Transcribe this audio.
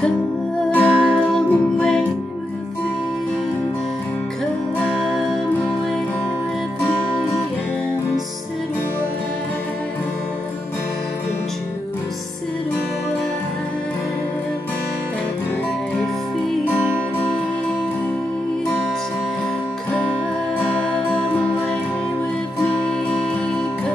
Nunca